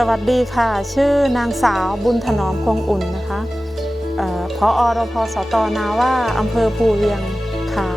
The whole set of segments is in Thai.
สวัสดีค่ะ ชื่อนางสาวบุญถนอมคงอุ่นนะคะเออพอรพสตนาว่าอำเภอภูเวียงค่ะ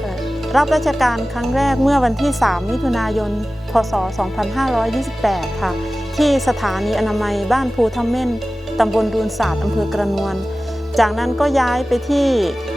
เอ่อรับราชการครั้งแรกเมื่อวันที่ 3 มิถุนายน พศ 2528 ค่ะ ที่สถานีอนามัยบ้านภูทับเม่นตำบลดูนศาสตร์อำเภอกระนวล จากนั้นก็ย้ายไปที่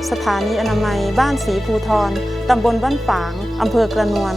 สถานีอนามัยบ้านศรีภูทรตำบลบ้านฝางอำเภอกระนวล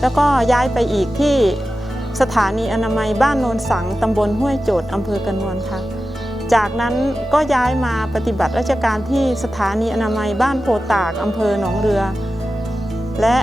แล้วก็ย้ายไปอีกที่ สถานีอนามัยบ้านโนนสังตำบลห้วยโจทย์อำเภอกระนวลค่ะ จากนั้นก็ย้ายมาปฏิบัติราชการที่สถานีอนามัยบ้านโพตากอำเภอหนองเรือ และ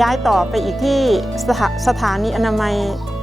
ย้ายต่อไปอีกที่สถาสถานีอนามัย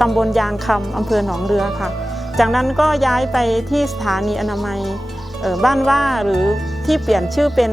ตำบลยางคำอำเภอหนองเรือค่ะ จากนั้นก็ย้ายไปที่สถานีอนามัยออบ้านว่าหรือที่เปลี่ยนชื่อเป็น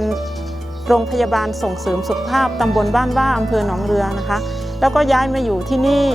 โรงพยาบาลส่งเสริมสุขภาพตำบลบ้านว่าอำเภอหนองเรือนะคะ แล้วก็ย้ายมาอยู่ที่นี่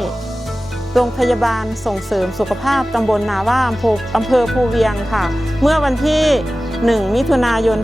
โรงพยาบาลส่งเสริมสุขภาพตำบลนาว่าอำเภออำเภอภูเวียงค่ะ เมื่อวันที่ 1 มิถุนายน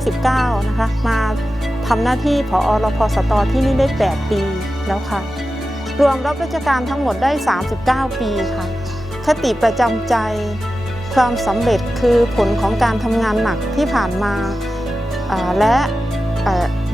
2529 นะคะ มาทำหน้าที่ผอรพสตที่นี่ได้ 8 ปีแล้วค่ะ รวมรับราชการทั้งหมดได้ 39 ปีค่ะ คติประจำใจ ความสำเร็จคือผลของการทำงานหนักที่ผ่านมาและ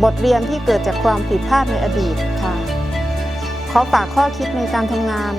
บทเรียนที่เกิดจากความผิดพลาดในอดีตค่ะ ขอฝากข้อคิดในการทำงาน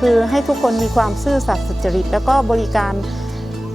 คือให้ทุกคนมีความซื่อสัตย์สุจริต แล้วก็บริการ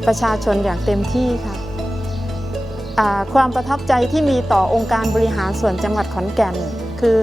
ประชาชนอย่างเต็มที่ค่ะความประทับใจที่มีต่อองค์การบริหารส่วนจังหวัดขอนแก่น คือ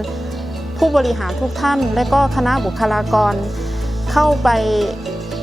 ผู้บริหารทุกท่าน และก็คณะบุคลากร เข้าไป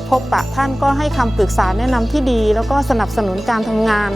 พบปะท่านก็ให้คำปรึกษาแนะนำที่ดี แล้วก็สนับสนุนการทำงาน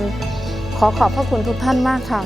ขอขอบพระคุณทุกท่านมากค่ะ